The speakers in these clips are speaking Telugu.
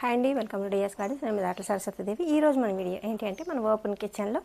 హాయ్ అండి వెల్కమ్ టు డిఎస్ గార్డెన్స్ నేను మీ దాట్ల సరస్వతిదేవి ఈరోజు మన వీడియో ఏంటి అంటే మన ఓపెన్ కిచెన్లో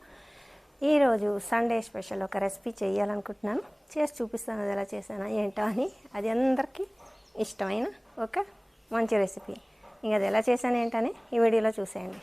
ఈరోజు సండే స్పెషల్ ఒక రెసిపీ చేయాలనుకుంటున్నాను. చేసి చూపిస్తాను అది ఎలా చేశానా ఏంటో అని. అది అందరికీ ఇష్టమైన ఒక మంచి రెసిపీ ఇంకా అది ఎలా చేశాను ఏంటని ఈ వీడియోలో చూసేయండి.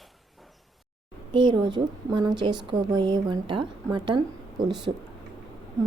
ఈరోజు మనం చేసుకోబోయే వంట మటన్ పులుసు.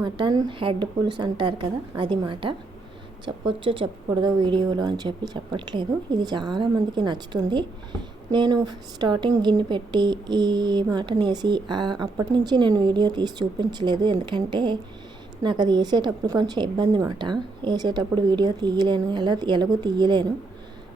మటన్ హెడ్ పులుసు అంటారు కదా అది మాట. చెప్పొచ్చు చెప్పకూడదు వీడియోలో అని చెప్పి చెప్పట్లేదు. ఇది చాలామందికి నచ్చుతుంది. నేను స్టార్టింగ్ గిన్నె పెట్టి ఈ మటన్ వేసి అప్పటి నుంచి నేను వీడియో తీసి చూపించలేదు. ఎందుకంటే నాకు అది వేసేటప్పుడు కొంచెం ఇబ్బంది మాట. వేసేటప్పుడు వీడియో తీయలేను. ఎలా ఎలాగో తీయలేను.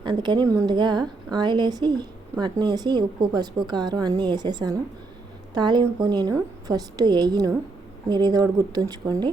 అందుకని ముందుగా ఆయిల్ వేసి మటన్ వేసి ఉప్పు పసుపు కారం అన్నీ వేసేసాను. తాలింపు నేను ఫస్ట్ వేయను. మీరు ఇది ఒకటి గుర్తుంచుకోండి.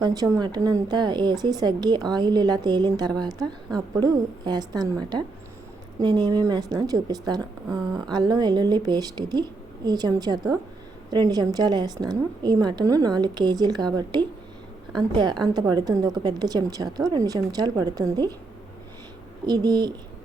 కొంచెం మటన్ అంతా వేసి సగ్గి ఆయిల్ ఇలా తేలిన తర్వాత అప్పుడు వేస్తాను అనమాట నేను ఏమేమి వేస్తున్నాను చూపిస్తాను. అల్లం వెల్లుల్లి పేస్ట్ ఇది. ఈ చెంచాతో రెండు చెంచాలు వేస్తున్నాను. ఈ మటను నాలుగు కేజీలు కాబట్టి అంతే అంత పడుతుంది. ఒక పెద్ద చెంచాతో రెండు చెంచాలు పడుతుంది. ఇది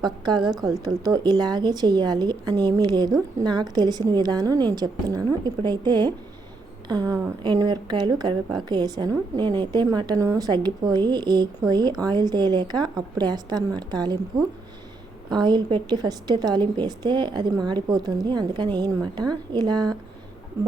పక్కాగా కొలతలతో ఇలాగే చెయ్యాలి అనేమీ లేదు. నాకు తెలిసిన విధానం నేను చెప్తున్నాను. ఇప్పుడైతే ఎండుమిరపకాయలు కరివేపాకు వేసాను. నేనైతే మటను సగ్గిపోయి ఏగిపోయి ఆయిల్ తేలేక అప్పుడు వేస్తాను అన్నమాట తాలింపు. ఆయిల్ పెట్టి ఫస్ట్ తాలింపు వేస్తే అది మాడిపోతుంది అందుకని వేయనమాట. ఇలా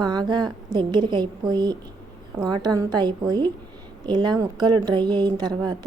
బాగా దగ్గరికి అయిపోయి వాటర్ అంతా అయిపోయి ఇలా ముక్కలు డ్రై అయిన తర్వాత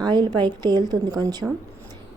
ఆయిల్ పైకి తేలుతుంది కొంచెం.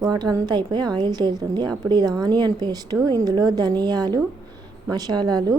వాటర్ అంతా అయిపోయి ఆయిల్ తేలుతుంది. అప్పుడు ఇది ఆనియన్ పేస్టు ఇందులో ధనియాలు మసాలాలు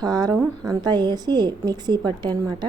కారం అంతా వేసి మిక్సీ పట్టానమాట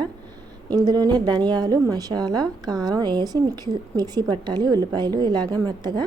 ఇందులోనే ధనియాలు మసాలా కారం వేసి మిక్సీ మిక్సీ పట్టాలి ఉల్లిపాయలు ఇలాగ మెత్తగా.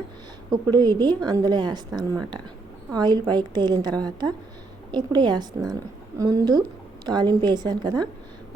ఇప్పుడు ఇది అందులో వేస్తాను అనమాట ఆయిల్ పైకి తేలిన తర్వాత ఇప్పుడు వేస్తున్నాను. ముందు తాలింపు వేసాను కదా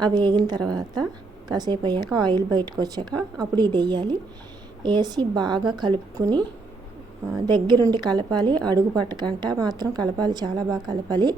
అవి వేగిన తర్వాత కాసేపు అయ్యాక ఆయిల్ బయటకు వచ్చాక అప్పుడు ఇది వేయాలి. వేసి బాగా కలుపుకుని దగ్గరుండి కలపాలి. అడుగు పట్టకంట మాత్రం కలపాలి చాలా బాగా కలపాలి.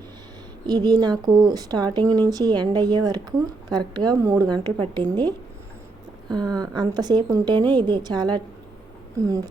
ఇది నాకు స్టార్టింగ్ నుంచి ఎండ్ అయ్యే వరకు కరెక్ట్గా మూడు గంటలు పట్టింది. అంతసేపు ఉంటేనే ఇది చాలా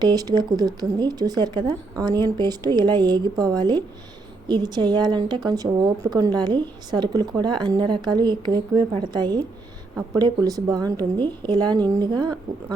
టేస్ట్గా కుదురుతుంది. చూశారు కదా ఆనియన్ పేస్ట్ ఇలా ఏగిపోవాలి. ఇది చేయాలంటే కొంచెం ఓపిక ఉండాలి. సరుకులు కూడా అన్ని రకాలు ఎక్కువ ఎక్కువే పడతాయి. అప్పుడే పులుసు బాగుంటుంది. ఇలా నిండుగా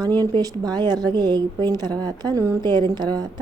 ఆనియన్ పేస్ట్ బాగా ఎర్రగా ఏగిపోయిన తర్వాత నూనె తేరిన తర్వాత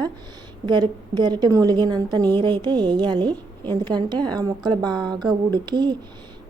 గరి గరిటె మూలిగినంత నీరైతే వేయాలి. ఎందుకంటే ఆ ముక్కలు బాగా ఉడికి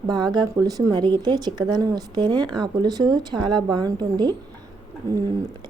బాగా పులుసు మరిగితే చిక్కదనం వస్తేనే ఆ పులుసు చాలా బాగుంటుంది.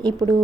ఇప్పుడు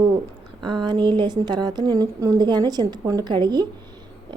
ఆ నీళ్ళు వేసిన తర్వాత నేను ముందుగానే చింతపండు కడిగి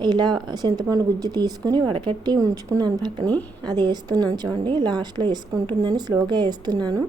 ఇలా చింతపండు గుజ్జు తీసుకుని వడకట్టి ఉంచుకున్నాను పక్కని. అది వేస్తున్నాను చూడండి లాస్ట్లో వేసుకుంటుందని స్లోగా వేస్తున్నాను.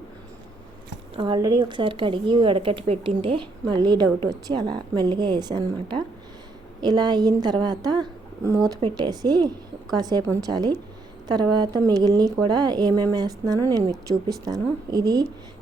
ఆల్రెడీ ఒకసారి కడిగి వడకట్టి పెట్టింటే మళ్ళీ డౌట్ వచ్చి అలా మెల్లిగా వేసాను అనమాట ఇలా అయిన తర్వాత మూత పెట్టేసి కాసేపు ఉంచాలి. తర్వాత మిగిలినవి కూడా ఏమేమి వేస్తున్నానో నేను మీకు చూపిస్తాను. ఇది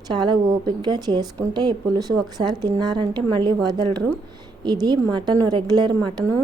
చాలా ఓపిక్గా చేసుకుంటే ఈ పులుసు ఒకసారి తిన్నారంటే మళ్ళీ వదలరు. ఇది మటన్ రెగ్యులర్ మటను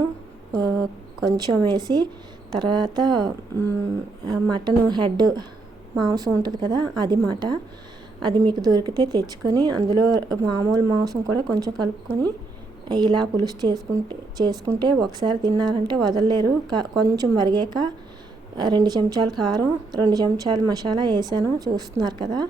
కొంచెం వేసి తర్వాత మటన్ హెడ్ మాంసం ఉంటుంది కదా అది మాట. అది మీకు దొరికితే తెచ్చుకొని అందులో మామూలు మాంసం కూడా కొంచెం కలుపుకొని ఇలా పులుసు చేసుకుంటే చేసుకుంటే ఒకసారి తిన్నారంటే వదలలేరు. కొంచెం మరిగాక రెండు చెంచాలు కారం రెండు చెంచాలు మసాలా వేసాను. చూస్తున్నారు కదా.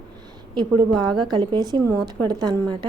ఇప్పుడు బాగా కలిపేసి మూత పెడతాను అనమాట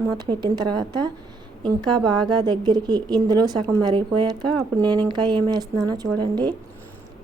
మూత పెట్టిన తర్వాత ఇంకా బాగా దగ్గరికి ఇందులో సగం మరిగిపోయాక అప్పుడు నేను ఇంకా ఏం వేస్తున్నానో చూడండి.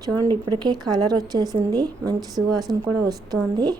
చూడండి ఇప్పటికే కలర్ వచ్చేసింది. మంచి సువాసన కూడా వస్తుంది.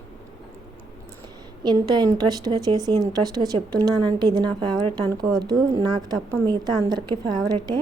ఎంత ఇంట్రెస్ట్గా చేసి ఇంట్రెస్ట్గా చెప్తున్నానంటే ఇది నా ఫేవరెట్ అనుకోవద్దు. నాకు తప్ప మిగతా అందరికీ ఫేవరెటే.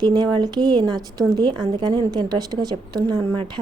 తినేవాళ్ళకి నచ్చుతుంది. అందుకని ఇంత ఇంట్రెస్ట్గా చెప్తున్నాను అనమాట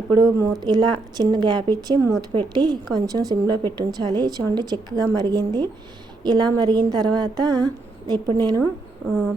ఇప్పుడు మూత ఇలా చిన్న గ్యాప్ ఇచ్చి మూత పెట్టి కొంచెం సిమ్లో పెట్టి ఉంచాలి చూడండి చిక్కగా మరిగింది. ఇలా మరిగిన తర్వాత ఇప్పుడు నేను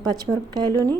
పచ్చిమిరపకాయలుని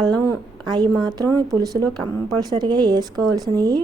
అల్లం అవి మాత్రం పులుసులో కంపల్సరీగా వేసుకోవాల్సినవి.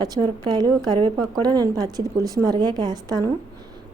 పచ్చిమిరపకాయలు కరివేపాకు కూడా నేను పచ్చిది పులుసు మరిగాక వేస్తాను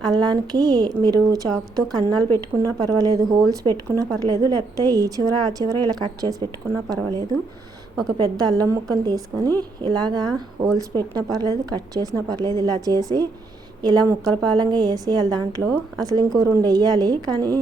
అల్లానికి మీరు చాకుతో కన్నాలు పెట్టుకున్నా పర్వాలేదు హోల్స్ పెట్టుకున్నా పర్వాలేదు లేకపోతే ఈ చివర ఆ చివర ఇలా కట్ చేసి పెట్టుకున్నా పర్వాలేదు. ఒక పెద్ద అల్లం ముక్కను తీసుకొని ఇలాగా హోల్స్ పెట్టినా పర్లేదు కట్ చేసినా పర్లేదు ఇలా చేసి ఇలా ముక్కల పాలంగా వేసేయాలి దాంట్లో. అసలు ఇంకో రెండు వేయాలి కానీ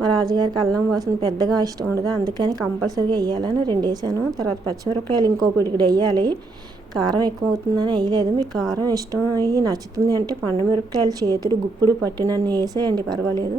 మా రాజుగారికి అల్లం వాసన పెద్దగా ఇష్టం ఉండదు అందుకని కంపల్సరీగా వేయాలని రెండు వేసాను. తర్వాత పచ్చిమిరపకాయలు ఇంకో పిడికిడి వేయాలి. కారం ఎక్కువ అవుతుందని వేయలేదు మీకు కారం ఇష్టం అయ్యి నచ్చుతుంది అంటే పండు మిరపకాయలు చేతులు గుప్పుడు పట్టినన్ని వేసేయండి పర్వాలేదు.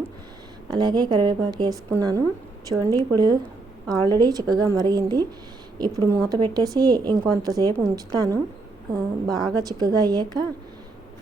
అలాగే కరివేపాకు వేసుకున్నాను. చూడండి ఇప్పుడు ఆల్రెడీ చిక్కగా మరిగింది. ఇప్పుడు మూత పెట్టేసి ఇంకొంతసేపు ఉంచుతాను. బాగా చిక్కగా అయ్యాక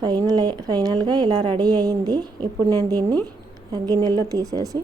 ఫైనల్ ఫైనల్గా ఇలా రెడీ అయింది ఇప్పుడు నేను దీన్ని గిన్నెల్లో తీసేసి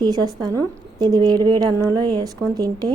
తీసేస్తాను. ఇది వేడి వేడి అన్నంలో వేసుకొని తింటే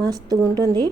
మస్తుగా ఉంటుంది.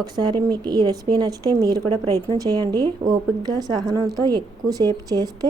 ఒకసారి మీకు ఈ రెసిపీ నచ్చితే మీరు కూడా ప్రయత్నం చేయండి. ఓపికగా సహనంతో ఎక్కువసేపు చేస్తే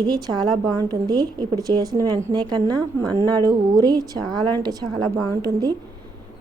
ఇది చాలా బాగుంటుంది. ఇప్పుడు చేసిన వెంటనే కన్నా మన్నాడు ఊరి చాలా అంటే చాలా బాగుంటుంది.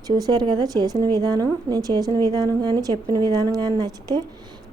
చూశారు కదా చేసిన విధానం? నేను చేసిన విధానం కానీ చెప్పిన విధానం కానీ నచ్చితే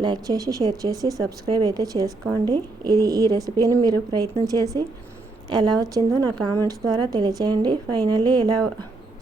లైక్ చేసి షేర్ చేసి సబ్స్క్రైబ్ అయితే చేసుకోండి. ఇది ఈ రెసిపీని మీరు ప్రయత్నం చేసి ఎలా వచ్చిందో నా కామెంట్స్ ద్వారా తెలియజేయండి. ఫైనల్లీ ఇలా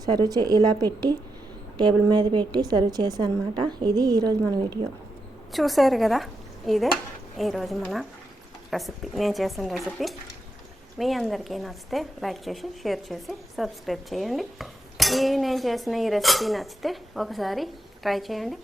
సర్వ్ చే ఇలా పెట్టి టేబుల్ మీద పెట్టి సర్వ్ చేశాను అనమాట ఇది ఈరోజు మన వీడియో. చూశారు కదా? ఇదే ఈరోజు మన రెసిపీ. నేను చేసిన రెసిపీ. మీ అందరికీ నచ్చితే లైక్ చేసి షేర్ చేసి సబ్స్క్రైబ్ చేయండి. ఈ నేను చేసిన ఈ రెసిపీ నచ్చితే ఒకసారి ట్రై చేయండి.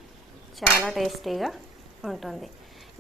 చాలా టేస్టీగా ఉంటుంది.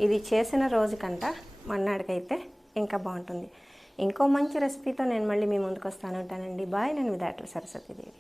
ఇది చేసిన రోజు కంట మన్నాడికైతే ఇంకా బాగుంటుంది. ఇంకో మంచి రెసిపీతో నేను మళ్ళీ మీ ముందుకు వస్తాను ఉంటానండి బాయ్ నేను విదాట్ల సరస్వతీదేవి.